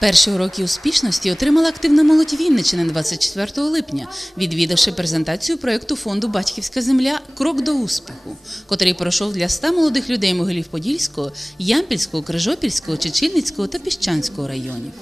Перші уроки успішності отримала активна молодь Вінничини 24 липня, відвідавши презентацію проєкту фонду Батьківська земля Крок до успіху, котрий пройшов для 100 молодих людей Могилів Подільського, Ямпільського, Крижопільського, Чечільницького та Піщанського районів.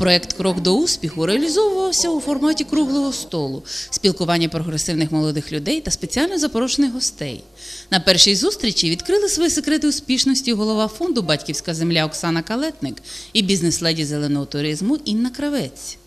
Проект Крок до успіху реалізовувався у форматі круглого столу, спілкування прогресивних молодих людей та спеціально запрошених гостей. На першій зустрічі відкрили свої секрети успішності голова фонду Батьківська земля Оксана Калетник і бізнес-леді зеленого туризму Інна Кравець.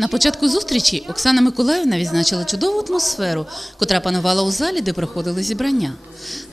На початку зустрічі Оксана Миколаївна відзначила чудову атмосферу, котра панувала у залі, де проходили зібрання.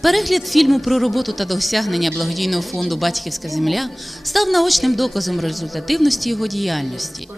Перегляд фільму про роботу та досягнення благодійного фонду Батьківська земля став наочним доказом результативності його діяльності.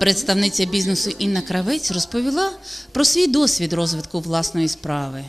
Представниця бізнесу Інна Кравець розповіла про свій досвід розвитку власної справи.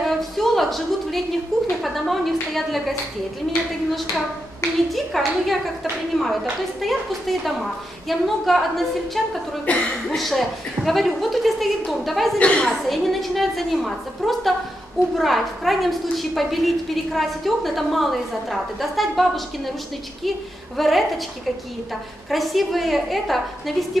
В селах живут в летних кухнях, а дома у них стоят для гостей. Для меня это немножко не дико, но я как-то принимаю это. То есть стоят пустые дома. Я много односельчан, которые в душе, говорю, вот у тебя стоит дом, давай заниматься. И они начинают заниматься. Просто убрать, в крайнем случае побелить, перекрасить окна, это малые затраты. Достать бабушкины рушнички, вереточки какие-то, красивые это, навести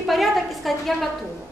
порядок и сказать, я готова.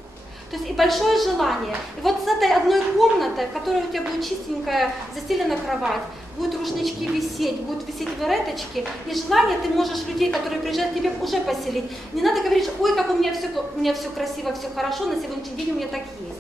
То есть и большое желание. И вот с этой одной комнатой, в которой у тебя будет чистенькая застелена кровать, будут рушнички висеть, будут висеть вереточки, и желание ты можешь людей, которые приезжают к тебе, уже поселить. Не надо говорить, ой, как у меня все, у меня все красиво, все хорошо, на сегодняшний день у меня так есть.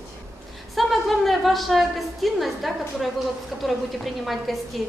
Самое главное ваша гостиность, да, которая вы, вот, с которой будете принимать гостей,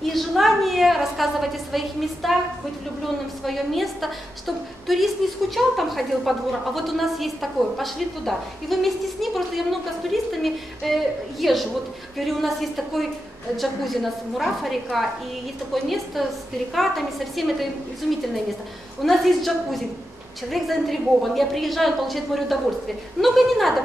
и желание рассказывать о своих местах, быть влюбленным в свое место, чтобы турист не скучал там, ходил по двору, а вот у нас есть такое, пошли туда. И вы вместе с ним, просто я много с туристами э, езжу, вот говорю, у нас есть такой э, джакузи у нас в Мурафа-река, и есть такое место с перекатами, со всем, это изумительное место. У нас есть джакузи, Человек заинтригован, я приезжаю, он получает море удовольствия. Много не надо,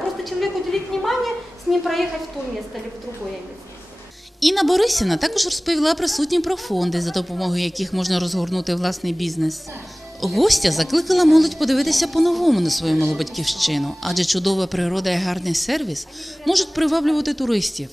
просто человеку уделить внимание, с ним проехать в то место или в другое место. Інна Борисівна також розповіла присутнім про фонди, за допомогою яких можна розгорнути власний бізнес. Гостя закликала молодь подивитися по-новому на свою малу батьківщину, адже чудова природа і гарний сервіс можуть приваблювати туристів.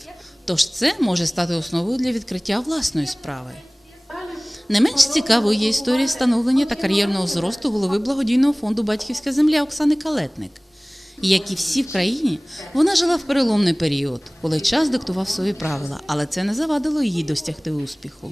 Тож це може стати основою для відкриття власної справи. Не менш цікавою є історія становлення та кар'єрного зросту голови благодійного фонду Батьківська земля Оксани Калетник. І як і всі в країні, вона жила в переломний період, коли час диктував свої правила, але це не завадило їй досягти успіху.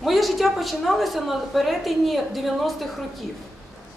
Моє життя починалося на перетині 90-х років.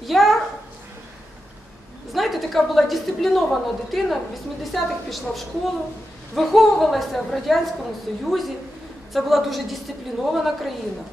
Я, знаєте, така була дисциплінована дитина, в 80-х пішла в школу, виховувалася в Радянському Союзі. Це була дуже дисциплінована країна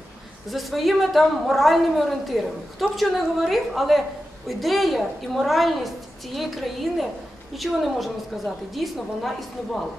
за своїми там моральними орієнтирами. Хто б що не говорив, але ідея і моральність цієї країни, нічого не можемо сказати. Дійсно, вона існувала.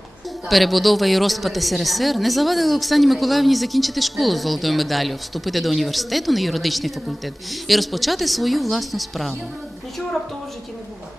Перебудова і розпад СРСР не завадили Оксані Миколаївні закінчити школу з золотою медаллю, вступити до університету на юридичний факультет і розпочати свою власну справу. Нічого раптово в житті не буває.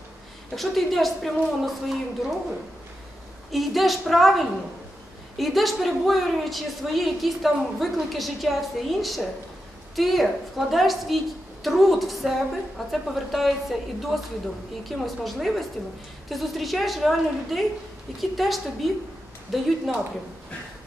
Якщо ти йдеш спрямовано своєю дорогою і йдеш правильно, і йдеш переборюючи свої якісь там виклики життя і все інше, ти вкладаєш свій труд в себе, а це повертається і досвідом, і якимось можливостями, ти зустрічаєш реально людей, які теж тобі дають напрям.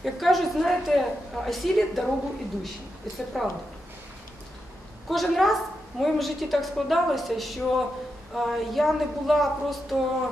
Як кажуть, знаєте, осілять дорогу ідущі. І це правда. Кожен раз в моєму житті так складалося, що я не була просто.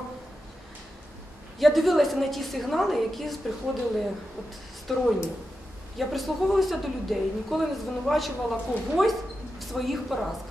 Я дивилася на ті сигнали, які приходили от, сторонні. Я прислуховувалася до людей, ніколи не звинувачувала когось в своїх поразках.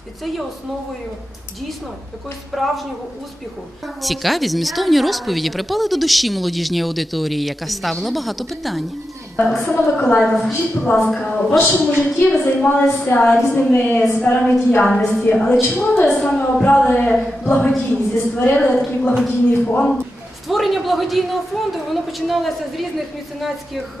І це є основою дійсно якогось справжнього успіху. Цікаві змістовні розповіді припали до душі молодіжній аудиторії, яка ставила багато питань. Оксана Миколаївна, скажіть, будь ласка, у вашому житті ви займалися різними сферами діяльності, але чому ви саме обрали благодійність і створили такий благодійний фонд? Створення благодійного фонду воно починалося з різних меценатських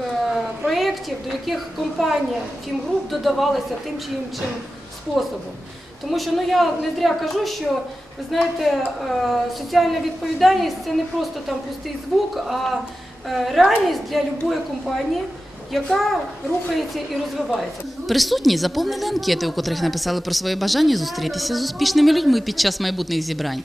е, проєктів, до яких компанія Фімгруп додавалася тим чи іншим способом. Тому що ну я не зря кажу, що ви знаєте, е, соціальна відповідальність це не просто там пустий звук, а е, реальність для будь-якої компанії, яка рухається і розвивається. Присутні заповнили анкети, у котрих написали про своє бажання зустрітися з успішними людьми під час майбутніх зібрань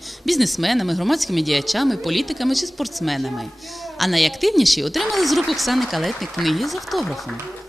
бізнесменами, громадськими діячами, політиками чи спортсменами. А найактивніші отримали з рук Оксани Калетник книги з автографом.